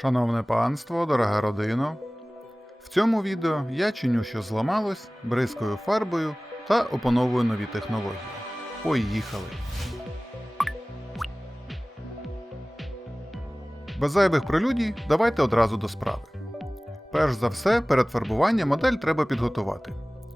Шановне панство, дорога родино. В цьому відео я чиню, що зламалось, бризкою фарбою та опановую нові технології. Поїхали! Без зайвих прелюдій давайте одразу до справи. Перш за все, перед фарбуванням модель треба підготувати.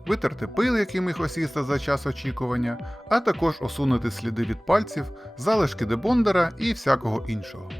Витерти пил, який міг осісти за час очікування, а також усунути сліди від пальців, залишки дебондера і всякого іншого.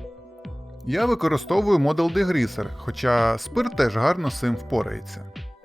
Я використовую модел Degreaser, хоча спирт теж гарно з цим впорається.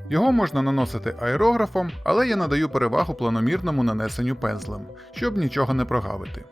Його можна наносити аерографом, але я надаю перевагу планомірному нанесенню пензлем, щоб нічого не прогавити.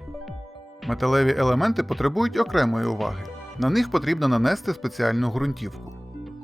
Металеві елементи потребують окремої уваги. На них потрібно нанести спеціальну ґрунтівку.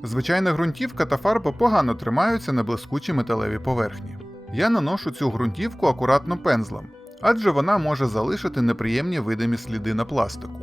Звичайна ґрунтівка та фарба погано тримаються на блискучій металевій поверхні. Я наношу цю ґрунтівку акуратно пензлем, адже вона може залишити неприємні видимі сліди на пластику.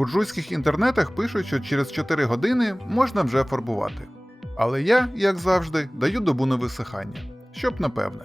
Буржуйських інтернетах пишуть, що через 4 години можна вже фарбувати. Але я, як завжди, даю добу на висихання, щоб напевне.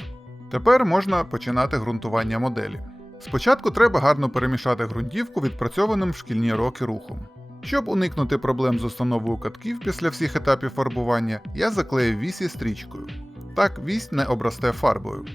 Тепер можна починати ґрунтування моделі. Спочатку треба гарно перемішати ґрунтівку відпрацьованим в шкільні роки рухом. Щоб уникнути проблем з установою катків після всіх етапів фарбування, я заклею вісі стрічкою. Так вісь не обрасте фарбою.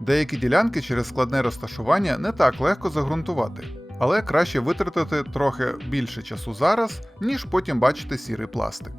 Деякі ділянки через складне розташування не так легко загрунтувати, але краще витратити трохи більше часу зараз, ніж потім бачити сірий пластик.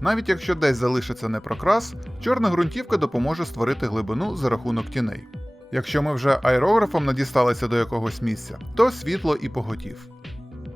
Навіть якщо десь залишиться непрокрас, чорна ґрунтівка допоможе створити глибину за рахунок тіней. Якщо ми вже аерографом надісталися до якогось місця, то світло і поготів.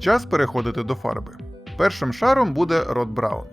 Час переходити до фарби. Першим шаром буде Рот Браун.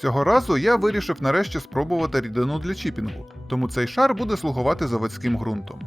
Цього разу я вирішив нарешті спробувати рідину для чіпінгу, тому цей шар буде слугувати заводським ґрунтом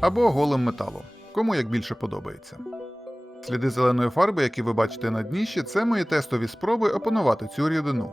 або голим металом, кому як більше подобається. Сліди зеленої фарби, які ви бачите на дніщі, це мої тестові спроби опанувати цю рідину.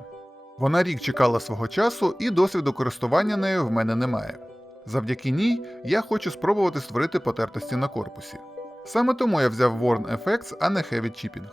Вона рік чекала свого часу, і досвіду користування нею в мене немає. Завдяки ній я хочу спробувати створити потертості на корпусі. Саме тому я взяв Worn FX, а не Heavy Chipping.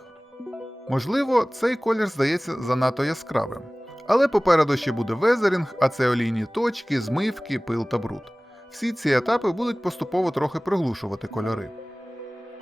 Можливо, цей колір здається занадто яскравим, але попереду ще буде везерінг, а це олійні точки, змивки, пил та бруд. Всі ці етапи будуть поступово трохи приглушувати кольори.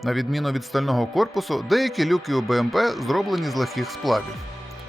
На відміну від стального корпусу, деякі люки у БМП зроблені з легких сплавів.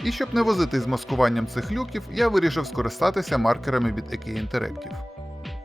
І щоб не возити з маскуванням цих люків, я вирішив скористатися маркерами від EK Interactive.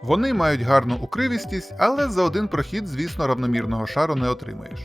Вони мають гарну укривістість, але за один прохід, звісно, равномірного шару не отримаєш.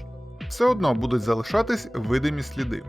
Все одно будуть залишатись видимі сліди.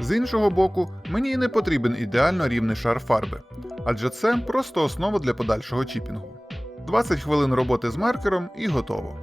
З іншого боку, мені і не потрібен ідеально рівний шар фарби, адже це просто основа для подальшого чіпінгу. 20 хвилин роботи з маркером і готово.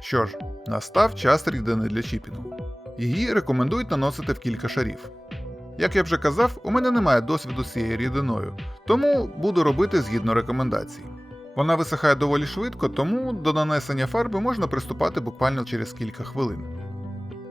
Що ж, настав час рідини для чіпінгу. Її рекомендують наносити в кілька шарів. Як я вже казав, у мене немає досвіду з цією рідиною, тому буду робити згідно рекомендацій. Вона висихає доволі швидко, тому до нанесення фарби можна приступати буквально через кілька хвилин.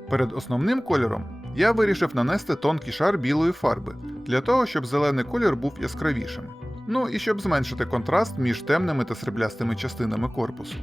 Перед основним кольором я вирішив нанести тонкий шар білої фарби, для того, щоб зелений колір був яскравішим. Ну і щоб зменшити контраст між темними та сріблястими частинами корпусу.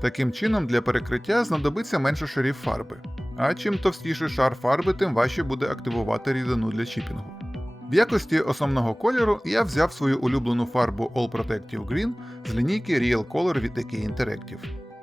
Таким чином, для перекриття знадобиться менше шарів фарби. А чим товстіший шар фарби, тим важче буде активувати рідину для чіпінгу. В якості основного кольору я взяв свою улюблену фарбу All Protective Green з лінійки Real Color від EK Interactive.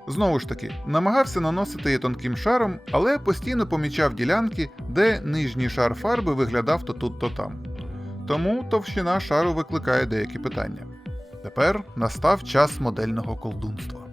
Знову ж таки, намагався наносити її тонким шаром, але постійно помічав ділянки, де нижній шар фарби виглядав то тут, то там. Тому товщина шару викликає деякі питання. Тепер настав час модельного колдунства.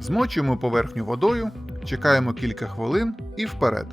Змочуємо поверхню водою, чекаємо кілька хвилин і вперед.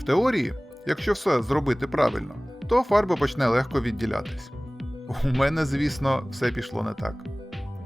В теорії, якщо все зробити правильно, то фарба почне легко відділятись. У мене, звісно, все пішло не так.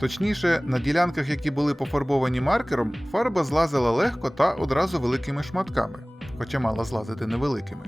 Точніше, на ділянках, які були пофарбовані маркером, фарба злазила легко та одразу великими шматками, хоча мала злазити невеликими.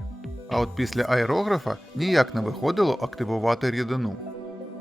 А от після аерографа ніяк не виходило активувати рідину.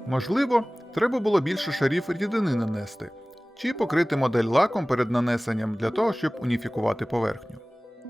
Можливо, треба було більше шарів рідини нанести, чи покрити модель лаком перед нанесенням для того, щоб уніфікувати поверхню.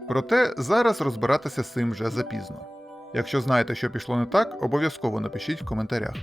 Проте зараз розбиратися з цим вже запізно. Якщо знаєте, що пішло не так, обов'язково напишіть в коментарях.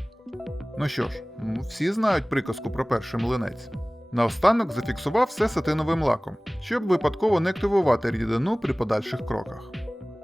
Ну що ж, всі знають приказку про перший млинець. Наостанок зафіксував все сатиновим лаком, щоб випадково не активувати рідину при подальших кроках.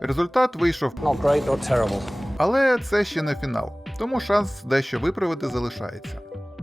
Результат вийшов, Not great, not terrible. але це ще не фінал, тому шанс дещо виправити залишається.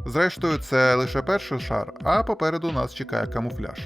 Зрештою, це лише перший шар, а попереду нас чекає камуфляж.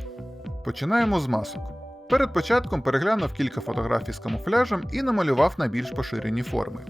Починаємо з масок. Перед початком переглянув кілька фотографій з камуфляжем і намалював на більш поширені форми.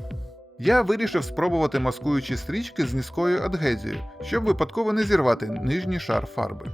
Я вирішив спробувати маскуючі стрічки з низькою адгезією, щоб випадково не зірвати нижній шар фарби.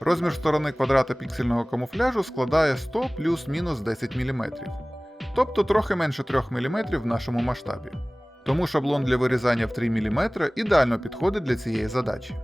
Розмір сторони квадрата піксельного камуфляжу складає 100 плюс-мінус 10 мм, тобто трохи менше 3 мм в нашому масштабі. Тому шаблон для вирізання в 3 мм ідеально підходить для цієї задачі.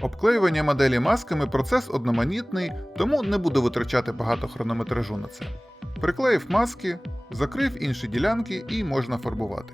Обклеювання моделі масками процес одноманітний, тому не буду витрачати багато хронометражу на це. Приклеїв маски, закрив інші ділянки і можна фарбувати.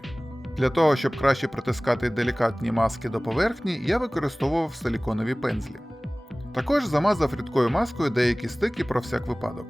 Для того, щоб краще притискати делікатні маски до поверхні, я використовував силіконові пензлі. Також замазав рідкою маскою деякі стики про всяк випадок.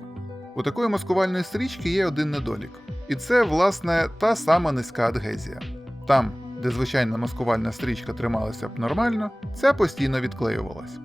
У такої маскувальної стрічки є один недолік. І це, власне, та сама низька адгезія. Там, де звичайна маскувальна стрічка трималася б нормально, ця постійно відклеювалась.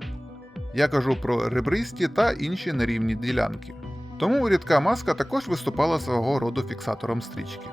Я кажу про ребристі та інші нерівні ділянки. Тому рідка маска також виступала свого роду фіксатором стрічки.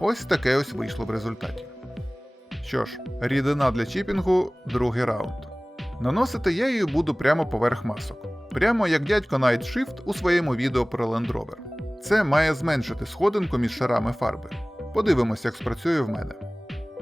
Ось таке ось вийшло в результаті. Що ж, рідина для чіпінгу другий раунд. Наносити я її буду прямо поверх масок, прямо як дядько Night Shift у своєму відео про Land Rover. Це має зменшити сходинку між шарами фарби. Подивимось, як спрацює в мене.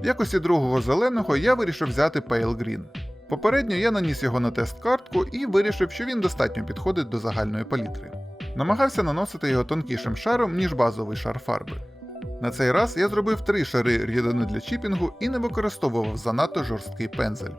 В якості другого зеленого я вирішив взяти Pale Green. Попередньо я наніс його на тест-картку і вирішив, що він достатньо підходить до загальної палітри. Намагався наносити його тонкішим шаром, ніж базовий шар фарби. На цей раз я зробив три шари рідини для чіпінгу і не використовував занадто жорсткий пензель.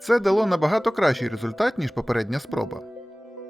Це дало набагато кращий результат, ніж попередня спроба.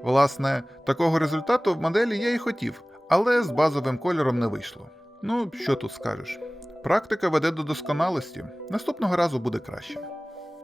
Власне, такого результату в моделі я і хотів, але з базовим кольором не вийшло. Ну, що тут скажеш? Практика веде до досконалості, наступного разу буде краще.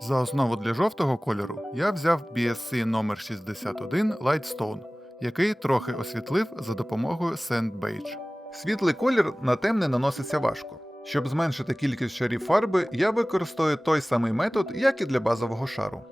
За основу для жовтого кольору я взяв BSC номер 61 Lightstone, який трохи освітлив за допомогою Sand Beige. Світлий колір на темне наноситься важко. Щоб зменшити кількість шарів фарби, я використовую той самий метод, як і для базового шару.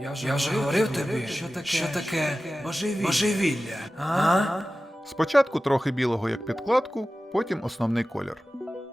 Я вже, я вже говорив тобі, що таке, що таке божевілля. божевілля. А? Спочатку трохи білого як підкладку, потім основний колір.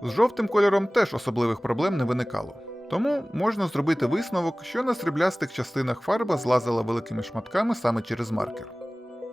З жовтим кольором теж особливих проблем не виникало. Тому можна зробити висновок, що на сріблястих частинах фарба злазила великими шматками саме через маркер.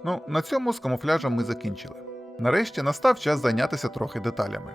Ну, на цьому з камуфляжем ми закінчили. Нарешті настав час зайнятися трохи деталями.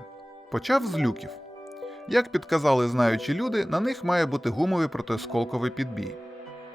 Почав з люків. Як підказали знаючі люди, на них має бути гумовий протиосколковий підбій.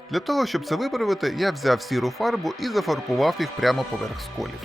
Для того, щоб це виправити, я взяв сіру фарбу і зафарбував їх прямо поверх сколів.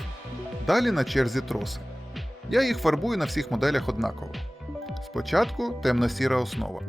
Далі на черзі троси. Я їх фарбую на всіх моделях однаково. Спочатку темно-сіра основа.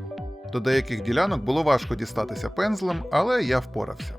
До деяких ділянок було важко дістатися пензлем, але я впорався.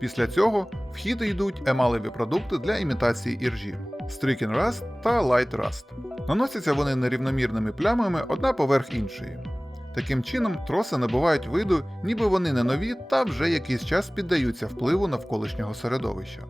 Після цього в хід йдуть емалеві продукти для імітації іржі Stricken Rust та Light Rust. Наносяться вони нерівномірними плямами одна поверх іншої. Таким чином, троси набувають виду, ніби вони не нові та вже якийсь час піддаються впливу навколишнього середовища.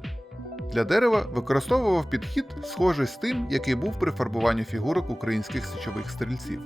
Для дерева використовував підхід, схожий з тим, який був при фарбуванні фігурок українських січових стрільців.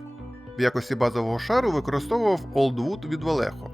В якості базового шару використовував Old Wood від Vallejo,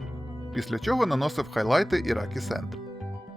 після чого наносив хайлайти Iraqi Sand.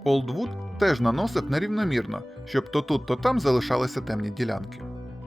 Old Wood теж наносив нерівномірно, щоб то тут, то там залишалися темні ділянки.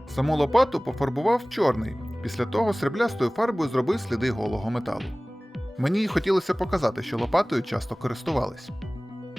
Саму лопату пофарбував чорний, після того сріблястою фарбою зробив сліди голого металу. Мені хотілося показати, що лопатою часто користувались.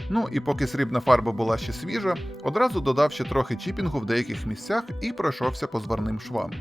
Ну і поки срібна фарба була ще свіжа, одразу додав ще трохи чіпінгу в деяких місцях і пройшовся по зварним швам.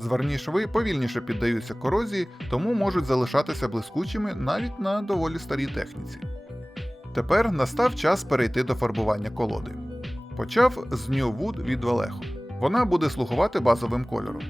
Зварні шви повільніше піддаються корозії, тому можуть залишатися блискучими навіть на доволі старій техніці. Тепер настав час перейти до фарбування колоди. Почав з New Wood від Vallejo. Вона буде слугувати базовим кольором.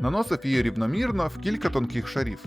Наносив її рівномірно в кілька тонких шарів.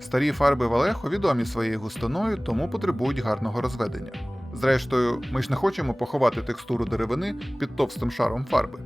Старі фарби Vallejo відомі своєю густиною, тому потребують гарного розведення. Зрештою, ми ж не хочемо поховати текстуру деревини під товстим шаром фарби.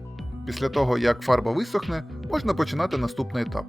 Після того, як фарба висохне, можна починати наступний етап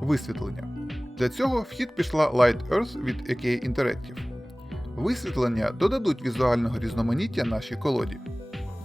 висвітлення. Для цього в хід пішла Light Earth від AK Interactive. Висвітлення додадуть візуального різноманіття нашій колоді.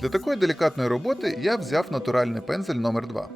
Для такої делікатної роботи я взяв натуральний пензель номер 2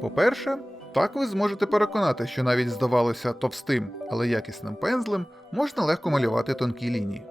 По-перше, так ви зможете переконати, що навіть здавалося товстим, але якісним пензлем можна легко малювати тонкі лінії.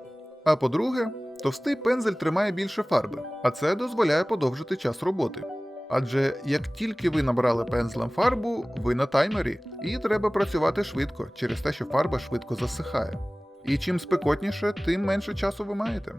А по-друге, товстий пензель тримає більше фарби, а це дозволяє подовжити час роботи. Адже як тільки ви набрали пензлем фарбу, ви на таймері, і треба працювати швидко через те, що фарба швидко засихає. І чим спекотніше, тим менше часу ви маєте.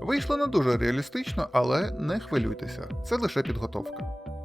Вийшло не дуже реалістично, але не хвилюйтеся, це лише підготовка.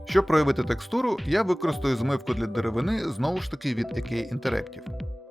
Щоб проявити текстуру, я використаю змивку для деревини знову ж таки від AK Interactive.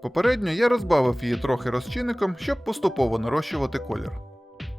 Попередньо я розбавив її трохи розчинником, щоб поступово нарощувати колір.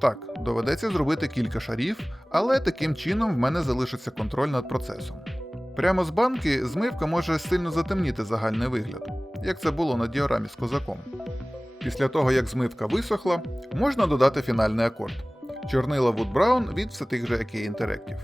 Так, доведеться зробити кілька шарів, але таким чином в мене залишиться контроль над процесом. Прямо з банки змивка може сильно затемніти загальний вигляд, як це було на діорамі з козаком. Після того, як змивка висохла, можна додати фінальний акорд. Чорнила Wood Brown від все тих же AK Interactive.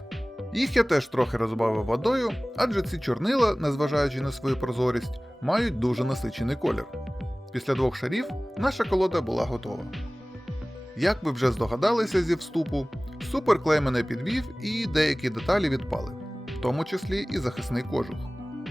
Їх я теж трохи розбавив водою, адже ці чорнила, незважаючи на свою прозорість, мають дуже насичений колір. Після двох шарів наша колода була готова. Як ви вже здогадалися зі вступу, суперклей мене підвів і деякі деталі відпали, в тому числі і захисний кожух.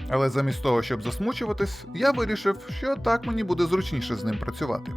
Але замість того, щоб засмучуватись, я вирішив, що так мені буде зручніше з ним працювати.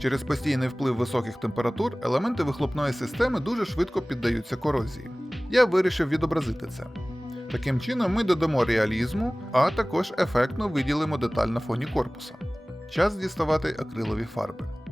Через постійний вплив високих температур елементи вихлопної системи дуже швидко піддаються корозії. Я вирішив відобразити це. Таким чином ми додамо реалізму, а також ефектно виділимо деталь на фоні корпуса. Час діставати акрилові фарби.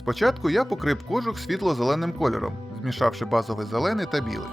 Спочатку я покрив кожух світло-зеленим кольором, змішавши базовий зелений та білий.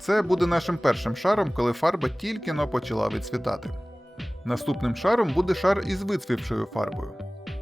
Це буде нашим першим шаром, коли фарба тільки но почала відцвітати. Наступним шаром буде шар із вицвівшою фарбою.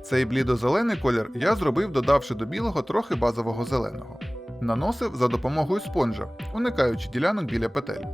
Цей блідо-зелений колір я зробив, додавши до білого трохи базового зеленого. Наносив за допомогою спонжа, уникаючи ділянок біля петель.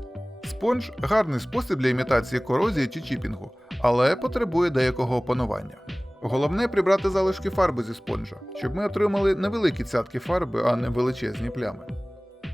Спонж гарний спосіб для імітації корозії чи чіпінгу, але потребує деякого опанування. Головне прибрати залишки фарби зі спонжа, щоб ми отримали невеликі цятки фарби, а не величезні плями.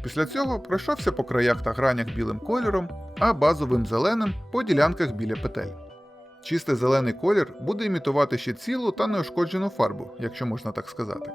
Після цього пройшовся по краях та гранях білим кольором, а базовим зеленим по ділянках біля петель. Чистий зелений колір буде імітувати ще цілу та неушкоджену фарбу, якщо можна так сказати.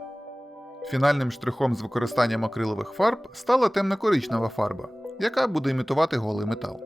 Фінальним штрихом з використанням акрилових фарб стала темно-коричнева фарба, яка буде імітувати голий метал.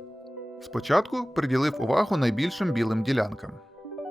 Спочатку приділив увагу найбільшим білим ділянкам.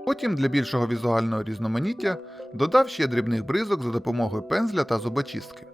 Потім для більшого візуального різноманіття додав ще дрібних бризок за допомогою пензля та зубочистки.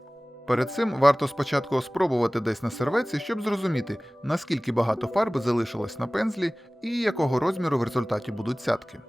Перед цим варто спочатку спробувати десь на серветці, щоб зрозуміти, наскільки багато фарби залишилось на пензлі і якого розміру в результаті будуть цятки.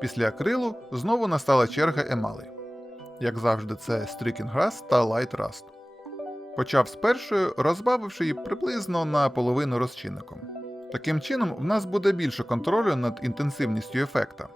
Після акрилу знову настала черга емалей. Як завжди, це Striking Rust та Light Rust. Почав з першої, розбавивши її приблизно на половину розчинником. Таким чином, в нас буде більше контролю над інтенсивністю ефекта.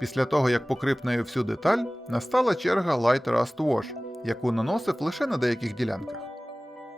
Після того, як покрив нею всю деталь, настала черга Light Rust Wash, яку наносив лише на деяких ділянках.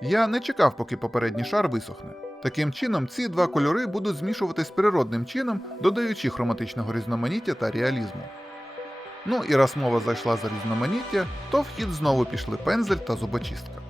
Я не чекав, поки попередній шар висохне. Таким чином, ці два кольори будуть змішуватись природним чином, додаючи хроматичного різноманіття та реалізму. Ну і раз мова зайшла за різноманіття, то в хід знову пішли пензель та зубочистка.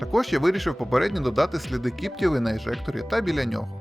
Також я вирішив попередньо додати сліди кіптєви на ежекторі та біля нього.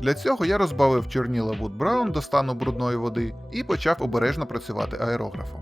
Для цього я розбавив чорніла Wood Brown до стану брудної води і почав обережно працювати аерографом.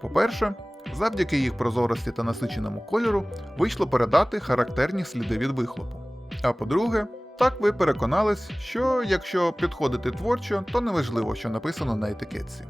По-перше, завдяки їх прозорості та насиченому кольору вийшло передати характерні сліди від вихлопу. А по-друге, так ви переконались, що якщо підходити творчо, то неважливо, що написано на етикетці.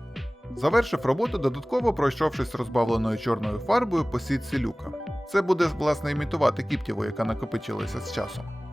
Завершив роботу додатково пройшовшись розбавленою чорною фарбою по сітці люка. Це буде власне імітувати кіптєву, яка накопичилася з часом.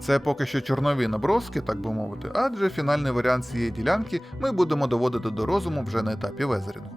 Це поки що чорнові наброски, так би мовити, адже фінальний варіант цієї ділянки ми будемо доводити до розуму вже на етапі везерінгу.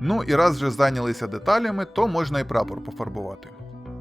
Ну і раз вже зайнялися деталями, то можна і прапор пофарбувати.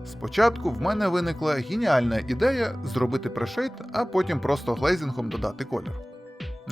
Спочатку в мене виникла геніальна ідея зробити прешейд, а потім просто глейзингом додати колір.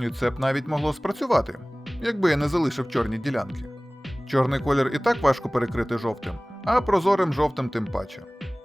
І це б навіть могло спрацювати, якби я не залишив чорні ділянки. Чорний колір і так важко перекрити жовтим, а прозорим жовтим тим паче.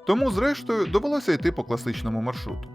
Тому, зрештою, довелося йти по класичному маршруту.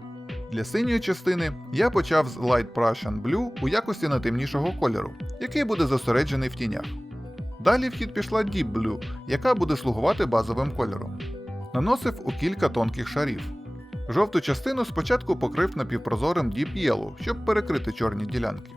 Для синьої частини я почав з Light Prussian Blue у якості найтемнішого кольору, який буде зосереджений в тінях. Далі в хід пішла Deep Blue, яка буде слугувати базовим кольором. Наносив у кілька тонких шарів. Жовту частину спочатку покрив напівпрозорим Deep Yellow, щоб перекрити чорні ділянки.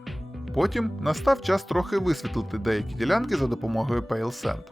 Потім настав час трохи висвітлити деякі ділянки за допомогою Pale Sand.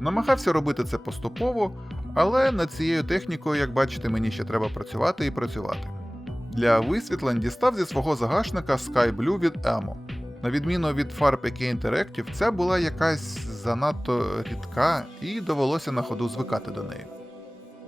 Намагався робити це поступово, але над цією технікою, як бачите, мені ще треба працювати і працювати. Для висвітлень дістав зі свого загашника Sky Blue від Emo. На відміну від фарб AK Interactive, ця була якась занадто рідка і довелося на ходу звикати до неї.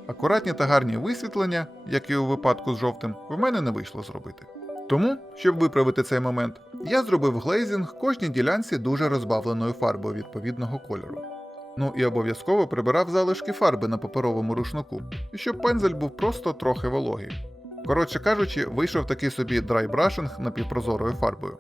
Акуратні та гарні висвітлення, як і у випадку з жовтим, в мене не вийшло зробити. Тому, щоб виправити цей момент, я зробив глейзинг кожній ділянці дуже розбавленою фарбою відповідного кольору. Ну і обов'язково прибирав залишки фарби на паперовому рушнику, щоб пензель був просто трохи вологий. Коротше кажучи, вийшов такий собі драйбрашинг напівпрозорою фарбою.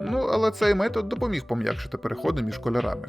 Ну, але цей метод допоміг пом'якшити переходи між кольорами.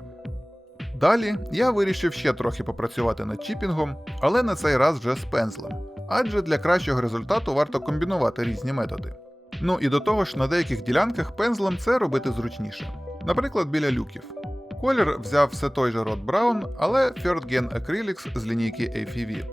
Далі я вирішив ще трохи попрацювати над чіпінгом, але на цей раз вже з пензлем, адже для кращого результату варто комбінувати різні методи. Ну і до того ж, на деяких ділянках пензлем це робити зручніше. Наприклад, біля люків. Колір взяв все той же Rod Brown, але Third Gen Acrylics з лінійки AFV.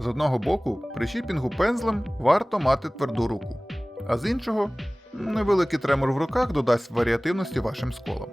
З одного боку, при чіпінгу пензлем варто мати тверду руку, а з іншого, невеликий тремор в руках додасть варіативності вашим сколам.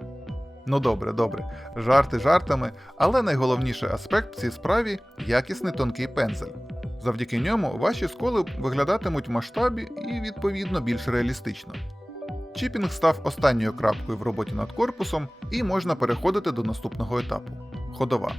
Ну добре, добре, жарти жартами, але найголовніший аспект в цій справі якісний тонкий пензель. Завдяки ньому ваші сколи виглядатимуть в масштабі і, відповідно, більш реалістично. Чіпінг став останньою крапкою в роботі над корпусом, і можна переходити до наступного етапу ходова.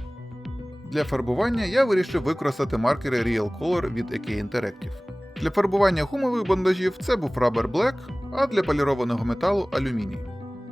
Для фарбування я вирішив використати маркери Real Color від AK Interactive. Для фарбування гумових бандажів це був Rubber Black, а для полірованого металу алюміній.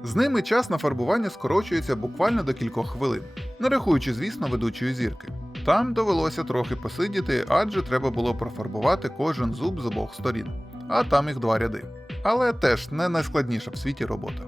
З ними час на фарбування скорочується буквально до кількох хвилин, не рахуючи, звісно, ведучої зірки. Там довелося трохи посидіти, адже треба було профарбувати кожен зуб з обох сторін, а там їх два ряди. Але теж не найскладніша в світі робота.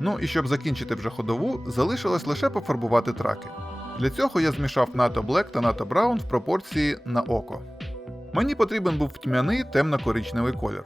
Ну і щоб закінчити вже ходову, залишилось лише пофарбувати траки. Для цього я змішав НАТО Black та НАТО Brown в пропорції на око. Мені потрібен був тьмяний темно-коричневий колір.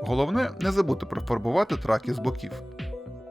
Головне не забути профарбувати траки з боків.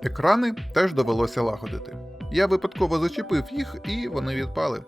Екрани теж довелося лагодити. Я випадково зачепив їх і вони відпали.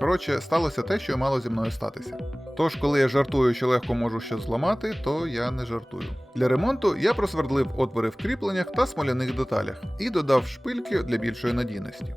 Коротше, сталося те, що мало зі мною статися. Тож, коли я жартую, що легко можу щось зламати, то я не жартую. Для ремонту я просвердлив отвори в кріпленнях та смоляних деталях і додав шпильки для більшої надійності.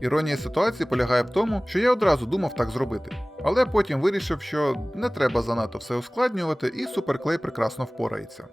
Іронія ситуації полягає в тому, що я одразу думав так зробити, але потім вирішив, що не треба занадто все ускладнювати, і суперклей прекрасно впорається.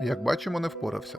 Як бачимо, не впорався.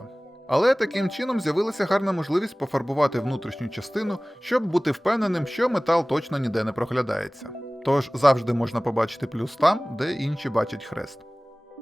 Але таким чином з'явилася гарна можливість пофарбувати внутрішню частину, щоб бути впевненим, що метал точно ніде не проглядається. Тож завжди можна побачити плюс там, де інші бачать хрест.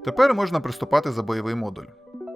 Тепер можна приступати за бойовий модуль.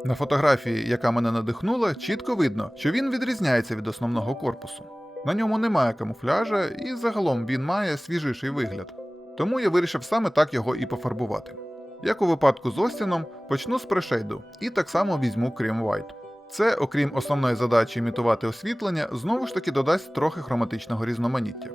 На фотографії, яка мене надихнула, чітко видно, що він відрізняється від основного корпусу. На ньому немає камуфляжа, і загалом він має свіжіший вигляд. Тому я вирішив саме так його і пофарбувати. Як у випадку з Остіном, почну з прешейду і так само візьму Cream White. Це, окрім основної задачі імітувати освітлення, знову ж таки додасть трохи хроматичного різноманіття.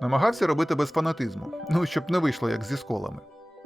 Намагався робити без фанатизму, ну щоб не вийшло як зі сколами.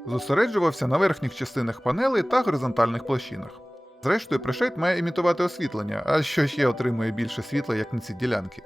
Зосереджувався на верхніх частинах панелей та горизонтальних площинах. Зрештою, прешейд має імітувати освітлення, а що ще отримує більше світла, як на ці ділянки.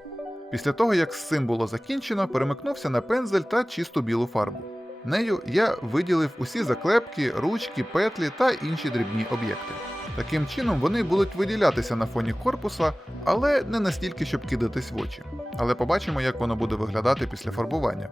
Після того, як з цим було закінчено, перемикнувся на пензель та чисту білу фарбу. Нею я виділив усі заклепки, ручки, петлі та інші дрібні об'єкти. Таким чином вони будуть виділятися на фоні корпуса, але не настільки, щоб кидатись в очі. Але побачимо, як воно буде виглядати після фарбування.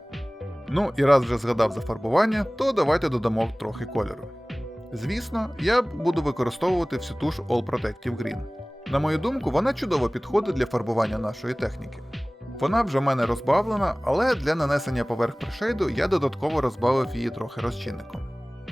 Ну і раз вже згадав за фарбування, то давайте додамо трохи кольору. Звісно, я буду використовувати всю ту ж All Protective Green. На мою думку, вона чудово підходить для фарбування нашої техніки. Вона вже в мене розбавлена, але для нанесення поверх пришейду я додатково розбавив її трохи розчинником.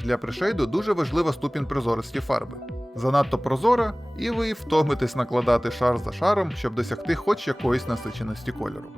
Для пришейду дуже важлива ступінь прозорості фарби. Занадто прозора, і ви втомитесь накладати шар за шаром, щоб досягти хоч якоїсь насиченості кольору.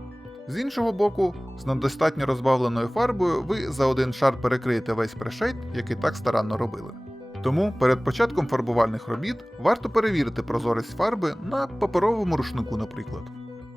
З іншого боку, з недостатньо розбавленою фарбою ви за один шар перекриєте весь пришейд, який так старанно робили. Тому перед початком фарбувальних робіт варто перевірити прозорість фарби на паперовому рушнику, наприклад.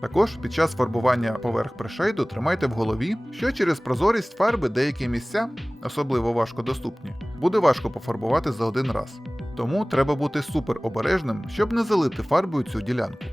Також під час фарбування поверх пришейду тримайте в голові, що через прозорість фарби деякі місця, особливо важкодоступні, буде важко пофарбувати за один раз. Тому треба бути супер обережним, щоб не залити фарбою цю ділянку.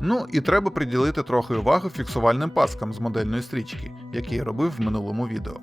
Ну і треба приділити трохи уваги фіксувальним паскам з модельної стрічки, які я робив в минулому відео.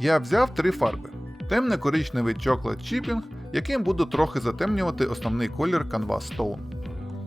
Я взяв три фарби: темне коричневий Chocolate Chipping, яким буду трохи затемнювати основний колір Canvas Stone.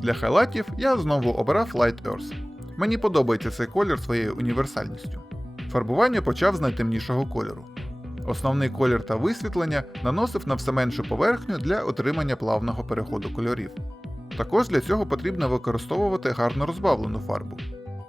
Для хайлайтів я знову обрав Light Earth. Мені подобається цей колір своєю універсальністю. Фарбування почав з найтемнішого кольору. Основний колір та висвітлення наносив на все меншу поверхню для отримання плавного переходу кольорів. Також для цього потрібно використовувати гарно розбавлену фарбу.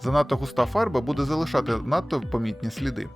Занадто густа фарба буде залишати надто помітні сліди.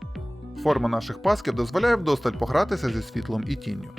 Форма наших пасків дозволяє вдосталь погратися зі світлом і тінню.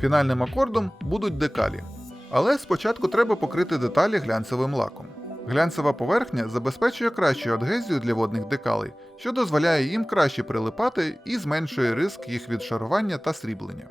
Фінальним акордом будуть декалі. Але спочатку треба покрити деталі глянцевим лаком. Глянцева поверхня забезпечує кращу адгезію для водних декалей, що дозволяє їм краще прилипати і зменшує ризик їх відшарування та сріблення.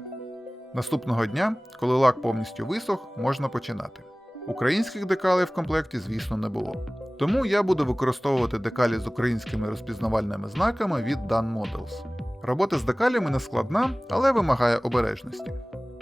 Наступного дня, коли лак повністю висох, можна починати. Українських декалей в комплекті, звісно, не було. Тому я буду використовувати декалі з українськими розпізнавальними знаками від Dan Models. Робота з декалями не складна, але вимагає обережності.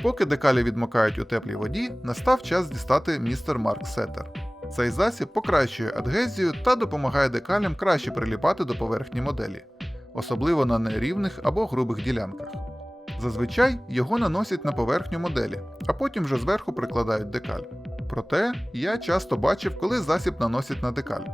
Поки декалі відмокають у теплій воді, настав час дістати містер Марк Сеттер. Цей засіб покращує адгезію та допомагає декалям краще приліпати до поверхні моделі, особливо на нерівних або грубих ділянках. Зазвичай його наносять на поверхню моделі, а потім вже зверху прикладають декаль. Проте я часто бачив, коли засіб наносять на декаль.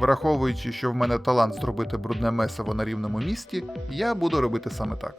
Враховуючи, що в мене талант зробити брудне месиво на рівному місці, я буду робити саме так.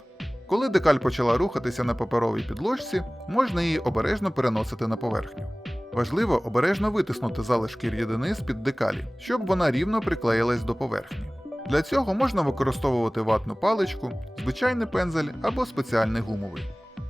Коли декаль почала рухатися на паперовій підложці, можна її обережно переносити на поверхню. Важливо обережно витиснути залишки рідини з-під декалі, щоб вона рівно приклеїлась до поверхні. Для цього можна використовувати ватну паличку, звичайний пензель або спеціальний гумовий.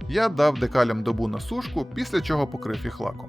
Я дав декалям добу на сушку, після чого покрив їх лаком.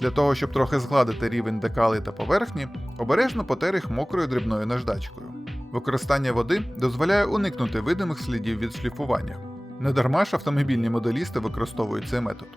Для того, щоб трохи згладити рівень декалей та поверхні, обережно потер їх мокрою дрібною наждачкою. Використання води дозволяє уникнути видимих слідів від шліфування. Недарма ж автомобільні моделісти використовують цей метод.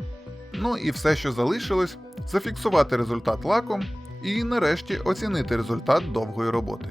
Ну і все, що залишилось, зафіксувати результат лаком і нарешті оцінити результат довгої роботи.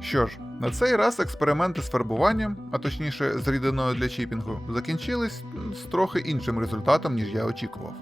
Що ж, на цей раз експерименти з фарбуванням, а точніше з рідиною для чіпінгу, закінчились з трохи іншим результатом, ніж я очікував.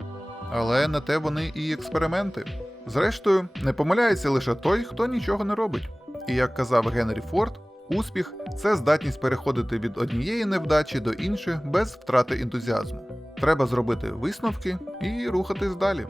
Але на те вони і експерименти. Зрештою, не помиляється лише той, хто нічого не робить. І як казав Генрі Форд, успіх це здатність переходити від однієї невдачі до іншої без втрати ентузіазму. Треба зробити висновки і рухатись далі.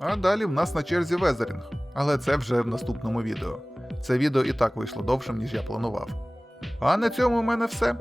А далі в нас на черзі везерінг, але це вже в наступному відео. Це відео і так вийшло довшим, ніж я планував. А на цьому в мене все.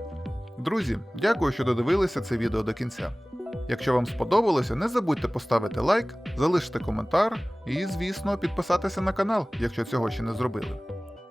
Друзі, дякую, що додивилися це відео до кінця. Якщо вам сподобалося, не забудьте поставити лайк, залишити коментар і, звісно, підписатися на канал, якщо цього ще не зробили.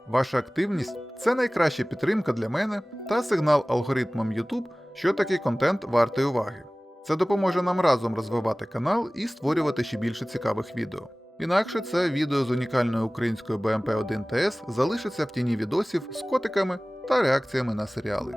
Ваша активність це найкраща підтримка для мене та сигнал алгоритмам YouTube, що такий контент вартий уваги. Це допоможе нам разом розвивати канал і створювати ще більше цікавих відео. Інакше це відео з унікальною українською BMP1 TS залишиться в тіні відосів з котиками та реакціями на серіали.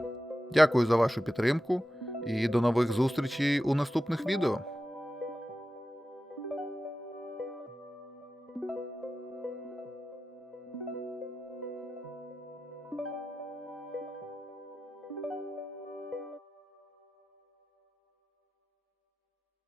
Дякую за вашу підтримку і до нових зустрічей у наступних відео.